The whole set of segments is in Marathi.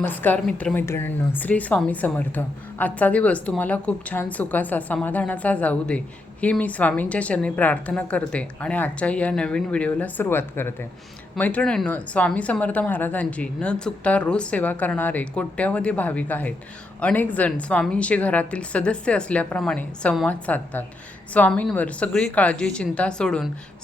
नमस्कार मित्रमैत्रिणींनो श्री स्वामी समर्थ. आजचा दिवस तुम्हाला खूप छान सुखाचा समाधानाचा जाऊ दे ही मी स्वामींच्या चरणी प्रार्थना करते आणि आजच्या या नवीन व्हिडिओला सुरुवात करते. मैत्रिणींनो स्वामी समर्थ महाराजांची न चुकता रोज सेवा करणारे कोट्यावधी भाविक आहेत. अनेक जण स्वामींशी घरातील सदस्य असल्याप्रमाणे संवाद साधतात. स्वामींवर सगळी काळजी चिंता सोडून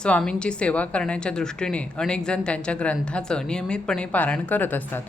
स्वामींची सेवा करण्याच्या दृष्टीने अनेकजण त्यांच्या ग्रंथाचं नियमितपणे पारायण करत असतात.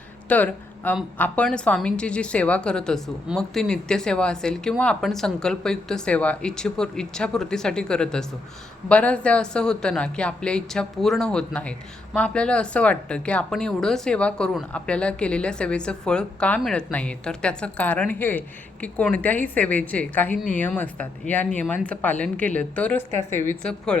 तर आपण स्वामींची जी सेवा करत असू मग ती नित्यसेवा असेल किंवा आपण संकल्पयुक्त सेवा इच्छेपूर इच्छापूर्तीसाठी करत असू. बऱ्याचदा असं होतं ना की आपल्या इच्छा पूर्ण होत नाहीत. मग आपल्याला असं वाटतं की आपण एवढं सेवा करून आपल्याला केलेल्या सेवेचं फळ का मिळत नाही तर त्याचं कारण हे की कोणत्याही सेवेचे काही नियम असतात. या नियमांचं पालन केलं तरच त्या सेवेचं फळ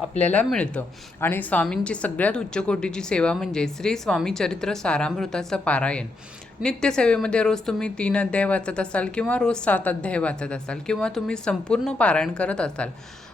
आपल्याला मिळतं. आणि स्वामींची सगळ्यात उच्च कोटीची सेवा म्हणजे श्री स्वामी चरित्र सारामृताचं पारायण. नित्यसेवेमध्ये रोज तुम्ही तीन अध्याय वाचत असाल किंवा रोज सात अध्याय वाचत असाल किंवा तुम्ही संपूर्ण पारायण करत असाल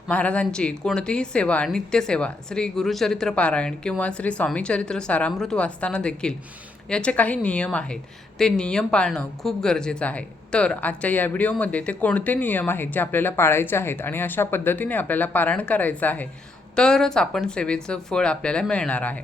महाराजांची कोणतीही सेवा नित्यसेवा श्री गुरुचरित्र पारायण किंवा श्री स्वामीचरित्र सारामृत वाचताना देखील याचे काही नियम आहेत. ते नियम पाळणं खूप गरजेचं आहे. तर आजच्या या व्हिडिओमध्ये ते कोणते नियम आहेत जे आपल्याला पाळायचे आहेत आणि अशा पद्धतीने आपल्याला पारायण करायचं आहे तरच आपण सेवेचं फळ आपल्याला मिळणार आहे.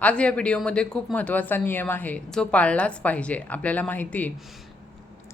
आज या व्हिडिओमध्ये खूप महत्त्वाचा नियम आहे जो पाळलाच पाहिजे. आपल्याला माहिती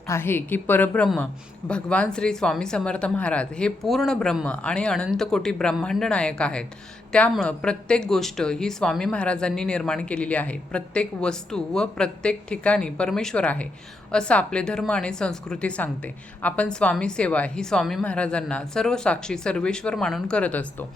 आहे की परब्रह्म भगवान श्री स्वामी समर्थ महाराज हे पूर्ण ब्रह्म आणि अनंतकोटी ब्रह्मांड नायक आहेत. त्यामुळं प्रत्येक गोष्ट ही स्वामी महाराजांनी निर्माण केलेली आहे. प्रत्येक वस्तू व प्रत्येक ठिकाणी परमेश्वर आहे असं आपले धर्म आणि संस्कृती सांगते. आपण स्वामी सेवा ही स्वामी महाराजांना सर्व साक्षी सर्वेश्वर मानून करत असतो.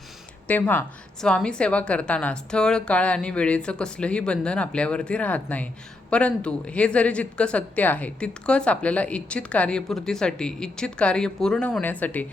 तेव्हा स्वामी सेवा करताना स्थळ काळ आणि वेळेचं कसलंही बंधन आपल्यावरती राहत नाही. परंतु हे जरी जितकं सत्य आहे तितकंच आपल्याला इच्छित कार्यपूर्तीसाठी इच्छित कार्य पूर्ण होण्यासाठी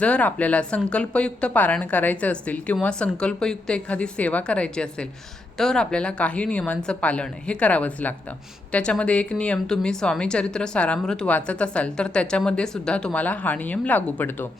जर आपल्याला संकल्पयुक्त पारायण करायचं असतील किंवा संकल्पयुक्त एखादी सेवा करायची असेल तर आपल्याला काही नियमांचं पालन हे करावंच लागतं. त्याच्यामध्ये एक नियम तुम्ही स्वामी चरित्र सारामृत वाचत असाल तर त्याच्यामध्ये सुद्धा तुम्हाला हा नियम लागू पडतो.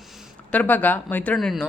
तर बघा मैत्रिणींनो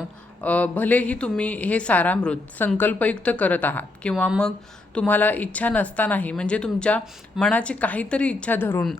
भलेही तुम्ही हे सारामृत संकल्पयुक्त करत आहात किंवा मग तुम्हाला इच्छा नसतानाही म्हणजे तुमच्या मनाची काहीतरी इच्छा धरून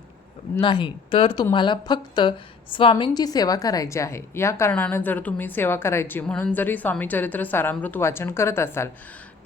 नाही तर तुम्हाला फक्त स्वामींची सेवा करायची आहे. या कारणानं जर तुम्ही सेवा करायची म्हणून जरी स्वामी चरित्र सारामृत वाचन करत असाल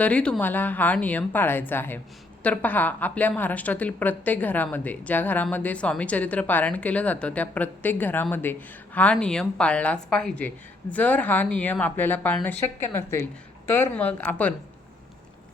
तरी तुम्हाला हा नियम पाळायचा आहे. तर पहा आपल्या महाराष्ट्रातील प्रत्येक घरामध्ये ज्या घरामध्ये स्वामीचरित्र पारायण केलं जातं त्या प्रत्येक घरामध्ये हा नियम पाळलाच पाहिजे. जर हा नियम आपल्याला पाळणं शक्य नसेल तर मग आपण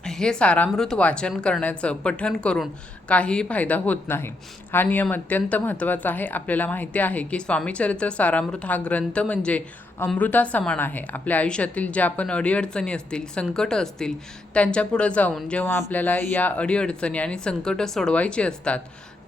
हे सारामृत वाचन करण्याचं पठन करून काहीही फायदा होत नाही. हा नियम अत्यंत महत्त्वाचा आहे. आपल्याला माहिती आहे की स्वामीचरित्र सारामृत हा ग्रंथ म्हणजे अमृता समान आहे. आपल्या आयुष्यातील ज्या आपण अडीअडचणी असतील संकट असतील त्यांच्या पुढं जाऊन जेव्हा आपल्याला या अडीअडचणी आणि संकटं सोडवायची असतात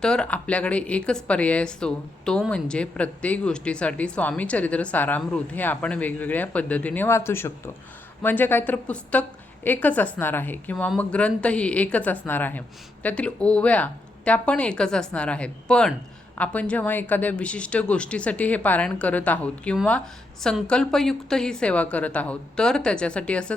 तर आपल्याकडे एकच पर्याय असतो. तो म्हणजे प्रत्येक गोष्टीसाठी स्वामीचरित्र सारामृत हे आपण वेगवेगळ्या पद्धतीने वाचू शकतो. म्हणजे काय तर पुस्तक एकच असणार आहे किंवा मग ग्रंथही एकच असणार आहे. त्यातील ओव्या त्या पण एकच असणार आहेत. पण आपण जेव्हा एखाद्या विशिष्ट गोष्टीसाठी हे पारायण करत आहोत किंवा संकल्पयुक्त ही सेवा करत आहोत तर त्याच्यासाठी असं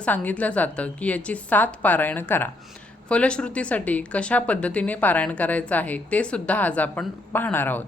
सांगितलं जातं की याची सात पारायण करा. फलश्रुतीसाठी कशा पद्धतीने पारायण करायचं आहे ते सुद्धा आज आपण पाहणार आहोत.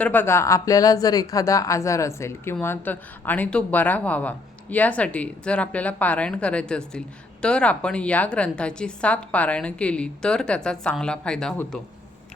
तर बघा आपल्याला जर एखादा आजार असेल किंवा तर आणि तो बरा व्हावा यासाठी जर आपल्याला पारायण करायचे असतील तर आपण या ग्रंथाची सात पारायणं केली तर त्याचा चांगला फायदा होतो.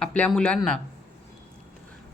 आपल्या मुलांना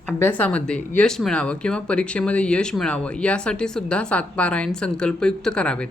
अभ्यासामध्ये यश मिळावं किंवा परीक्षेमध्ये यश मिळावं यासाठी सुद्धा सात पारायण संकल्पयुक्त करावेत.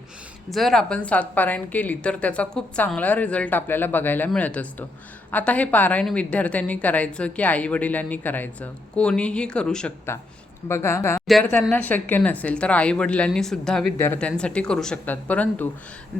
जर आपण सात पारायण केली तर त्याचा खूप चांगला रिझल्ट आपल्याला बघायला मिळत असतो. आता हे पारायण विद्यार्थ्यांनी करायचं की आईवडिलांनी करायचं? कोणीही करू शकता. बघा विद्यार्थ्यांना शक्य नसेल तर आई वडिलांनी सुद्धा विद्यार्थ्यांसाठी करू शकतात. परंतु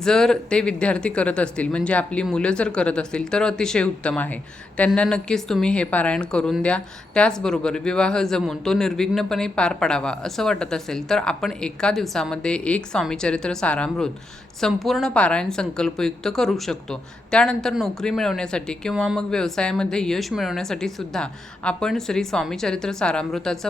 जर ते विद्यार्थी करत असतील म्हणजे आपली मुलं जर करत असतील तर अतिशय उत्तम आहे. त्यांना नक्कीच तुम्ही हे पारायण करून द्या. त्याचबरोबर विवाह जमून तो निर्विघ्नपणे पार पडावा असं वाटत असेल तर आपण एका दिवसामध्ये एक स्वामीचरित्र सारामृत संपूर्ण पारायण संकल्पयुक्त करू शकतो. त्यानंतर नोकरी मिळवण्यासाठी किंवा मग व्यवसायामध्ये यश मिळवण्यासाठी सुद्धा आपण श्री स्वामीचरित्र सारामृताचं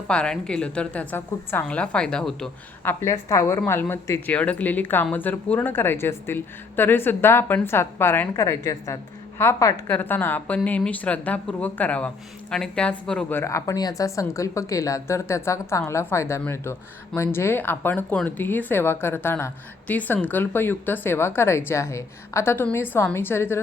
पारायण केलं तर त्याचा खूप चांगला फायदा होतो. आपल्या स्थावर मालमत्तेची अडकलेली कामं जर पूर्ण करायची असतील तरीसुद्धा आपण सात पारायण करायचे असतात. हा पाठ करताना आपण नेहमी श्रद्धापूर्वक करावा. आणि त्याचबरोबर आपण याचा संकल्प केला तर त्याचा चांगला फायदा मिळतो. म्हणजे आपण कोणतीही सेवा करताना ती संकल्पयुक्त सेवा करायची आहे. आता तुम्ही स्वामी चरित्र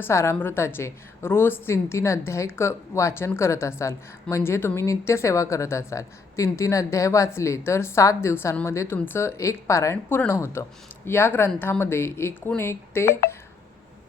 सारामृताचे रोज तीन तीन अध्याय क वाचन करत असाल. म्हणजे तुम्ही नित्यसेवा करत असाल. तीन तीन अध्याय वाचले तर सात दिवसांमध्ये तुमचं एक पारायण पूर्ण होतं. या ग्रंथामध्ये एकूण एक ते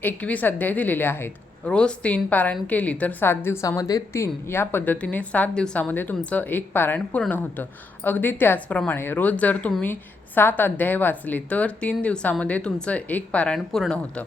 एकवीस अध्याय दिलेले आहेत. रोज तीन पारायण केली तर सात दिवसामध्ये तीन. या पद्धतीने सात दिवसामध्ये तुमचं एक पारायण पूर्ण होतं. अगदी त्याचप्रमाणे रोज जर तुम्ही सात अध्याय वाचले तर तीन दिवसामध्ये तुमचं एक पारायण पूर्ण होतं.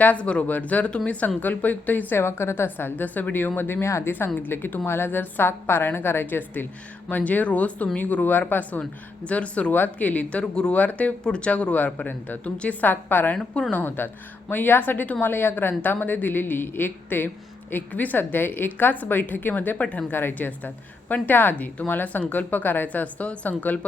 त्याचबरोबर जर तुम्ही संकल्पयुक्त ही सेवा करत असाल जसं व्हिडिओमध्ये मी आधी सांगितलं की तुम्हाला जर सात पारायण करायची असतील म्हणजे रोज तुम्ही गुरुवारपासून जर सुरुवात केली तर गुरुवार ते पुढच्या गुरुवारपर्यंत तुमची सात पारायण पूर्ण होतात. मग यासाठी तुम्हाला या ग्रंथामध्ये दिलेली एक ते एकवीस अध्याय एकाच बैठकीमध्ये पठण करायचे असतात. पण त्याआधी तुम्हाला संकल्प करायचा असतो. संकल्प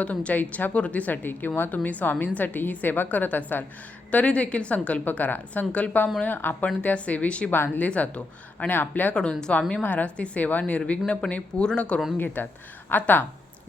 तुमच्या इच्छापूर्तीसाठी किंवा तुम्ही स्वामींसाठी ही सेवा करत असाल तरी देखील संकल्प करा. संकल्पामुळे आपण त्या सेवेशी बांधले जातो आणि आपल्याकडून स्वामी महाराज ती सेवा निर्विघ्नपणे पूर्ण करून घेतात. आता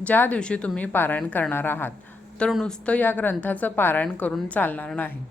ज्या दिवशी तुम्ही पारायण करणार आहात तर नुसतं या ग्रंथाचं पारायण करून चालणार नाही.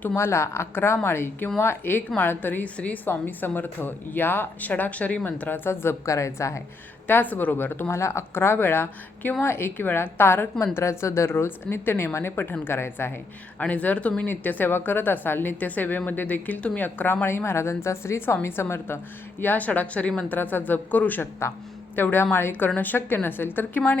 तुम्हाला अकरा माळी किंवा एक माळ तरी श्री स्वामी समर्थ या षडाक्षरी मंत्राचा जप करायचा आहे. त्याचबरोबर तुम्हाला अकरा वेळा किंवा एक वेळा तारक मंत्राचं दररोज नित्यनेमाने पठन करायचं आहे. आणि जर तुम्ही नित्यसेवा करत असाल नित्यसेवेमध्ये देखील तुम्ही अकरा माळी महाराजांचा श्री स्वामी समर्थ या षडाक्षरी मंत्राचा जप करू शकता. तेवढ्या माळी करणं शक्य नसेल तर किमान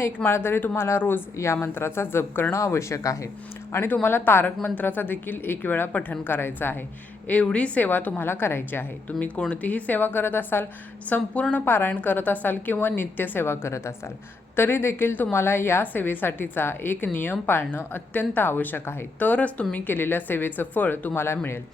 एक माळ तरी तुम्हाला रोज या मंत्राचा जप करणं आवश्यक आहे. आणि तुम्हाला तारक मंत्राचा देखील एक वेळा पठन करायचं आहे. एवढी सेवा तुम्हाला करायची आहे. तुम्ही कोणतीही सेवा करत असाल संपूर्ण पारायण करत असाल किंवा नित्यसेवा करत असाल तरी देखील तुम्हाला या सेवेसाठीचा एक नियम पाळणं अत्यंत आवश्यक आहे. तरच तुम्ही केलेल्या सेवेचं फळ तुम्हाला मिळेल.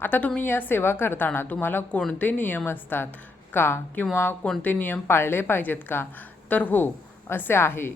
आता तुम्ही या सेवा करताना तुम्हाला कोणते नियम असतात? का? किंवा कोणते नियम पाळले पाहिजेत का? तर हो असे आहे.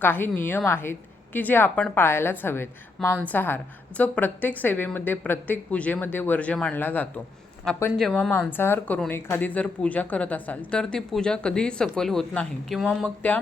काही नियम आहेत की जे आपण पाळायलाच हवेत. मांसाहार जो प्रत्येक सेवेमध्ये प्रत्येक पूजेमध्ये वर्ज्य मानला जातो. आपण जेव्हा मांसाहार करून एखादी जर पूजा करत असाल तर ती पूजा कधीही सफल होत नाही किंवा मग त्या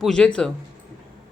पूजेचं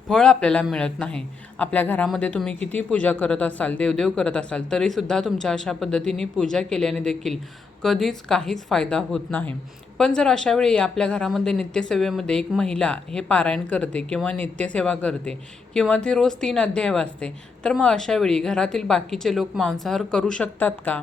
फळ आपल्याला मिळत नाही. आपल्या घरामध्ये तुम्ही किती पूजा करत असाल देवदेव करत असाल तरीसुद्धा तुमच्या अशा पद्धतीने पूजा केल्याने देखील कधीच काहीच फायदा होत नाही. पण जर अशा वेळी आपल्या घरामध्ये नित्यसेवेमध्ये एक महिला हे पारायण करते किंवा नित्यसेवा करते किंवा ती रोज तीन अध्याय वाचते तर मग अशा वेळी घरातील बाकीचे लोक मांसाहार करू शकतात का?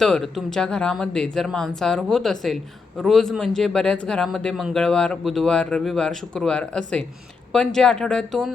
तर तुमच्या घरामध्ये जर मांसाहार होत असेल रोज म्हणजे बऱ्याच घरामध्ये मंगळवार बुधवार रविवार शुक्रवार असे. पण जे आठवड्यातून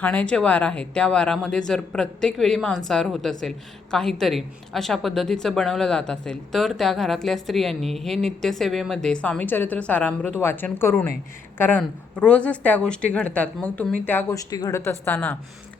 खाण्याचे वार आहेत त्या वारामध्ये जर प्रत्येक वेळी मांसाहार होत असेल काहीतरी अशा पद्धतीचं बनवलं जात असेल तर त्या घरातल्या स्त्रियांनी हे नित्यसेवेमध्ये स्वामीचरित्र सारामृत वाचन करू नये. कारण रोजच त्या गोष्टी घडतात. मग तुम्ही त्या गोष्टी घडत असताना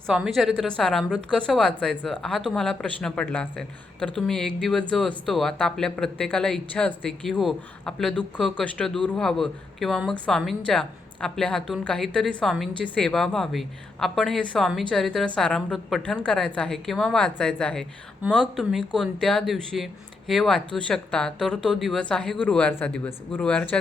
स्वामीचरित्र सारामृत कसं वाचायचं हा तुम्हाला प्रश्न पडला असेल. तर तुम्ही एक दिवस जो असतो आता आपल्या प्रत्येकाला इच्छा असते की हो आपलं दुःख कष्ट दूर व्हावं किंवा मग स्वामींच्या आपल्या हातून काहीतरी स्वामींची सेवा व्हावी. आपण हे स्वामी चरित्र सारामृत पठण करायचं आहे किंवा वाचायचं आहे. मग तुम्ही कोणत्या दिवशी हे वाचू शकता तर तो दिवस आहे गुरुवारचा दिवस. गुरुवारच्या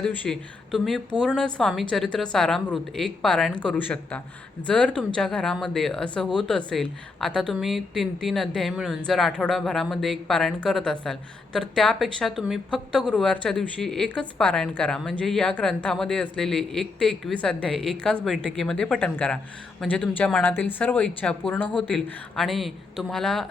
दिवशी तुम्ही पूर्ण स्वामी चरित्र सारामृत एक पारायण करू शकता. जर तुमच्या घरामध्ये असं होत असेल आता तुम्ही तीन तीन अध्याय मिळून जर आठवडाभरामध्ये एक पारायण करत असाल तर त्यापेक्षा तुम्ही फक्त गुरुवारच्या दिवशी एकच पारायण करा. म्हणजे या ग्रंथामध्ये असलेले एक ते एकवीस अध्याय एकाच बैठकीमध्ये पठण करा. म्हणजे तुमच्या मनातील सर्व इच्छा पूर्ण होतील आणि तुम्हाला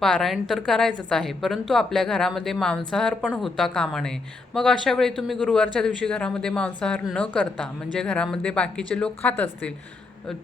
पारायण तर करायचंच आहे परंतु आपल्या घरामध्ये मांसाहार पण होता कामा नये मग अशा वेळी तुम्ही गुरुवारच्या दिवशी घरामध्ये मांसाहार न करता म्हणजे घरामध्ये बाकीचे लोक खात असतील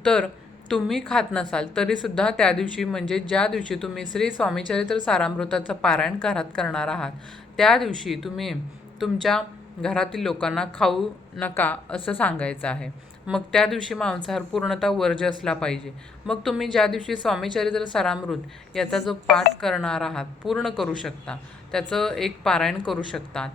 तर तुम्ही खात नसाल तरीसुद्धा त्या दिवशी म्हणजे ज्या दिवशी तुम्ही श्री स्वामीचरित्र सारामृताचं पारायण घरात करणार आहात त्या दिवशी तुम्ही तुमच्या घरातील लोकांना खाऊ नका असं सांगायचं आहे. मग त्या दिवशी मांसाहार पूर्णतः वर्ज असला पाहिजे. मग तुम्ही ज्या दिवशी स्वामीचरित्र सारामृत याचा जो पाठ करणार आहात पूर्ण करू शकता. त्याचं एक पारायण करू शकता.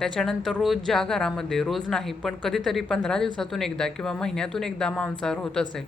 त्याच्यानंतर रोज ज्या घरामध्ये रोज नाही पण कधीतरी पंधरा दिवसातून एकदा किंवा महिन्यातून एकदा मांसाहार होत असेल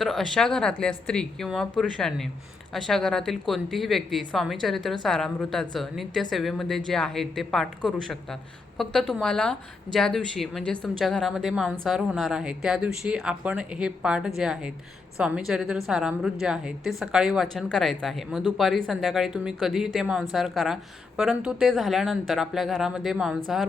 तर अशा घरातल्या स्त्री किंवा पुरुषांनी अशा घरातील कोणतीही व्यक्ती स्वामीचरित्र सारामृताचं नित्यसेवेमध्ये जे आहे ते पाठ करू शकतात. फक्त तुम्हाला ज्या दिवशी म्हणजेच तुमच्या घरामध्ये मांसाहार होणार आहे त्या दिवशी आपण हे पाठ जे आहेत स्वामी चरित्र सारामृत जे आहे ते सकाळी वाचन करायचं आहे. मग दुपारी संध्याकाळी तुम्ही कधीही ते मांसाहार करा परंतु ते झाल्यानंतर आपल्या घरामध्ये मांसाहार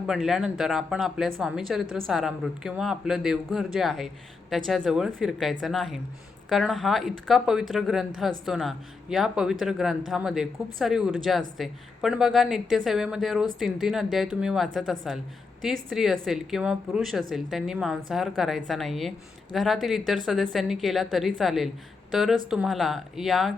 बनल्यानंतर आपण आपल्या स्वामी चरित्र सारामृत किंवा आपलं देवघर जे आहे त्याच्याजवळ फिरकायचं नाही. कारण हा इतका पवित्र ग्रंथ असतो ना या पवित्र ग्रंथामध्ये खूप सारी ऊर्जा असते. पण बघा नित्यसेवेमध्ये रोज तीन तीन अध्याय तुम्ही वाचत असाल ती स्त्री असेल किंवा पुरुष असेल त्यांनी मांसाहार करायचा नाही आहे घरातील इतर सदस्यांनी केला तरी चालेल तरच तुम्हाला या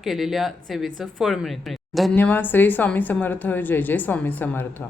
केलेल्या सेवेचं फळ मिळेल. धन्यवाद. श्री स्वामी समर्थ. जय जय स्वामी समर्थ.